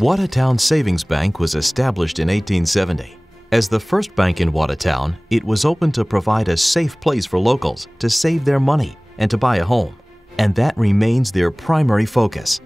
Watertown Savings Bank was established in 1870. As the first bank in Watertown, it was open to provide a safe place for locals to save their money and to buy a home, and that remains their primary focus.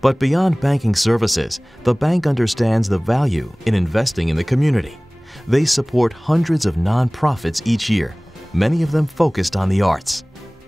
But beyond banking services, the bank understands the value in investing in the community. They support hundreds of nonprofits each year, many of them focused on the arts.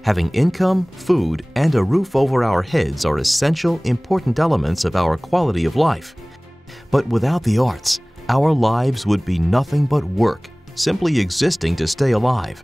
Having income, food, and a roof over our heads are essential, important elements of our quality of life. But without the arts, our lives would be nothing but work, simply existing to stay alive.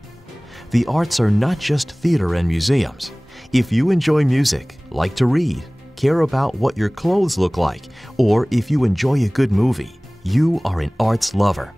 The arts are not just theater and museums. If you enjoy music, like to read, care about what your clothes look like, or if you enjoy a good movie, you are an arts lover.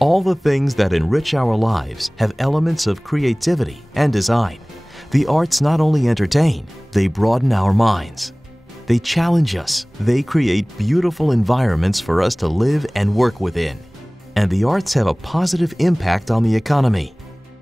All the things that enrich our lives have elements of creativity and design. The arts not only entertain, they broaden our minds. They challenge us. They create beautiful environments for us to live and work within. And the arts have a positive impact on the economy.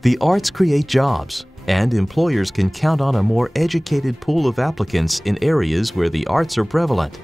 The arts create jobs, and employers can count on a more educated pool of applicants in areas where the arts are prevalent.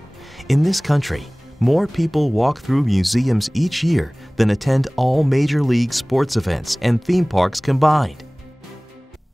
In this country, more people walk through museums each year than attend all major league sports events and theme parks combined.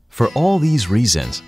For all these reasons,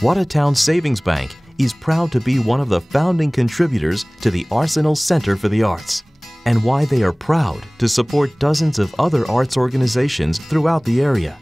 Watertown Savings Bank is proud to be one of the founding contributors to the Arsenal Center for the Arts, and why they are proud to support dozens of other arts organizations throughout the area.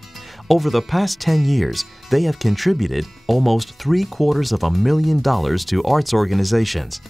Over the past 10 years, they have contributed almost three quarters of a million dollars to arts organizations,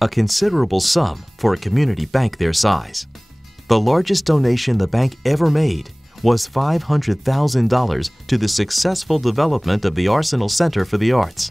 a considerable sum for a community bank their size. The largest donation the bank ever made was $500,000 to the successful development of the Arsenal Center for the Arts.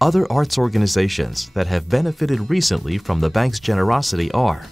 Other arts organizations that have benefited recently from the bank's generosity are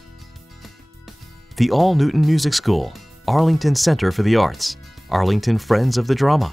the All Newton Music School, Arlington Center for the Arts, Arlington Friends of the Drama,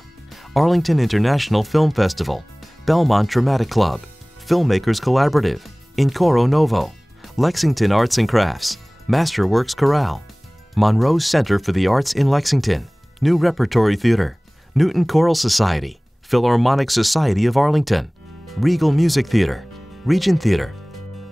Arlington International Film Festival, Belmont Dramatic Club, Filmmakers Collaborative, Incoro Novo, Lexington Arts and Crafts, Masterworks Chorale, Monroe Center for the Arts in Lexington, New Repertory Theater, Newton Choral Society, Philharmonic Society of Arlington, Reagle Music Theater, Regent Theater,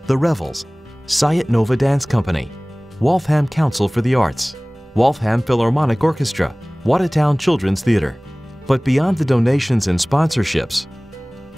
The Revels, Sciat Nova Dance Company, Waltham Council for the Arts, Waltham Philharmonic Orchestra, Watertown Children's Theater. But beyond the donations and sponsorships,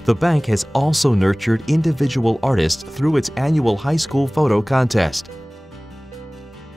the bank has also nurtured individual artists through its annual high school photo contest.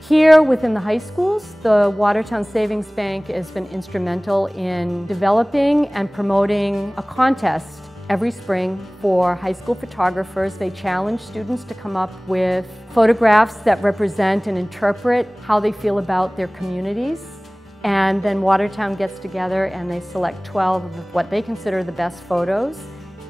Here within the high schools, the Watertown Savings Bank has been instrumental in developing and promoting a contest every spring for high school photographers. They challenge students to come up with photographs that represent and interpret how they feel about their communities. And then Watertown gets together and they select 12 of what they consider the best photos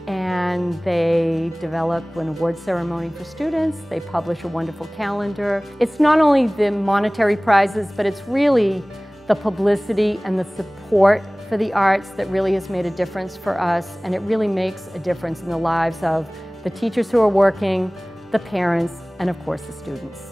and they develop an award ceremony for students. They publish a wonderful calendar. It's not only the monetary prizes, but it's really the publicity and the support for the arts that really has made a difference for us, and it really makes a difference in the lives of the teachers who are working, the parents, and of course the students.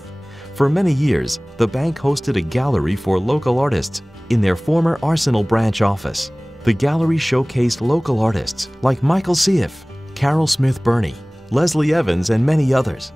For many years, the bank hosted a gallery for local artists in their former Arsenal branch office. The gallery showcased local artists like Michael Seif, Carol Smith Burney, Leslie Evans, and many others.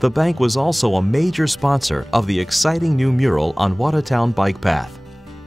The bank was also a major sponsor of the exciting new mural on Watertown Bike Path.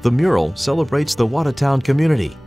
The mural celebrates the Watertown community.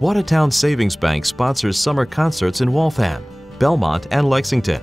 Watertown Savings Bank sponsors summer concerts in Waltham, Belmont, and Lexington,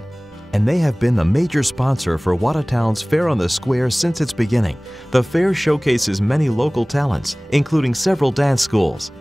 and they have been the major sponsor for Watertown's Fair on the Square since its beginning. The fair showcases many local talents, including several dance schools,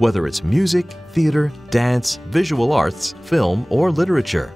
whether it's music, theater, dance, visual arts, film, or literature.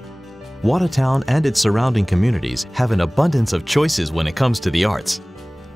Watertown and its surrounding communities have an abundance of choices when it comes to the arts.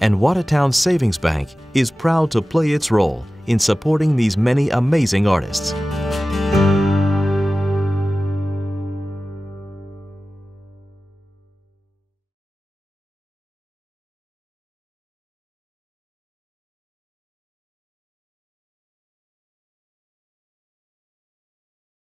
And Watertown Savings Bank is proud to play its role in supporting these many amazing artists.